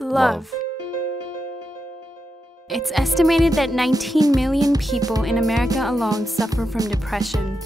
Love. It's estimated that 19 million people in America alone suffer from depression.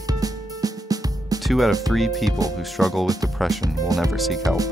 Two out of three people who struggle with depression will never seek help.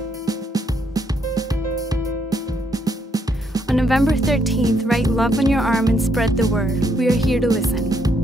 On November 13th, write love on your arm and spread the word. We are here to listen.